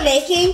we're making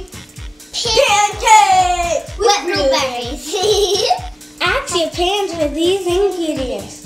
pancakes with, with blueberries. Add your pans with these ingredients.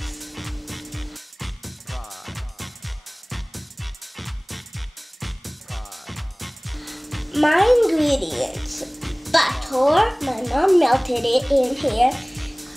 My ingredients, butter, my mom melted it in here,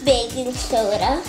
baking soda.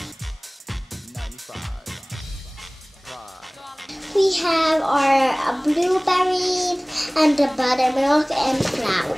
We have our blueberries, and the buttermilk and flour.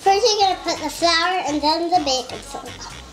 First you're gonna put the flour and then the baking soda.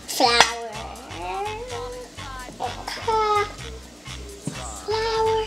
Flour. Flour.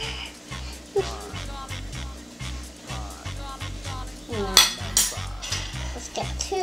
Let's get two.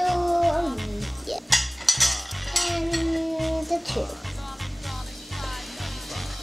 And the two.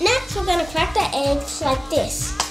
Next, we're gonna crack the eggs like this.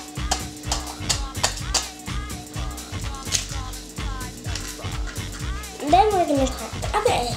We're gonna crack the other egg.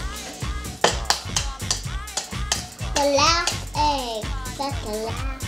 The last egg. That's the last.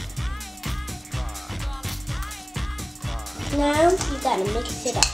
Now you gotta mix it up.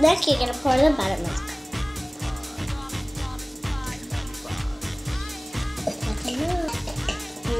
Next, you're gonna pour the buttermilk.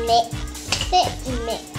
Mix it, mix.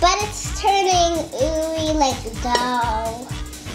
But it's turning ooey like dough.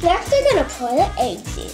Next, you're gonna pour the eggs in.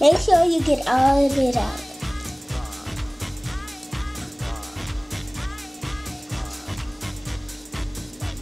Make sure you get all of it out.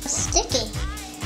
Sticky.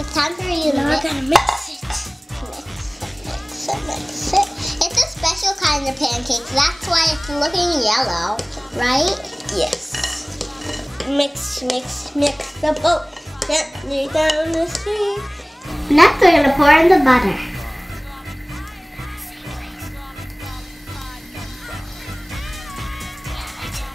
It's time for you to mix. I gotta mix it. Mix it, mix it. It's a special kind of pancake. That's why it's looking yellow, right? Yes. Mix, mix, mix the boat gently down the stream. Next, we're gonna pour in the butter.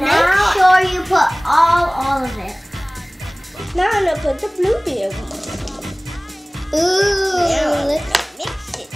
Make sure you put all, all of it. Now I'm gonna put the blueberries. Ooh, look, mix it.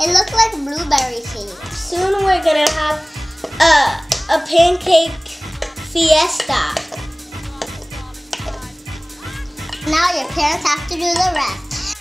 it looks like blueberry seeds. Soon we're gonna have a, a pancake fiesta. Now your parents have to do the rest.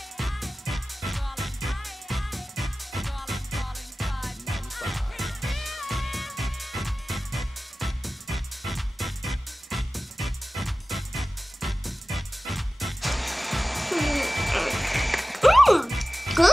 Good.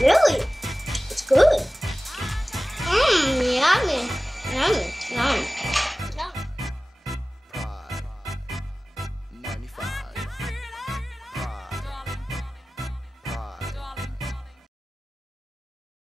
Really? It's good. Mmm, yummy. Yummy, yummy.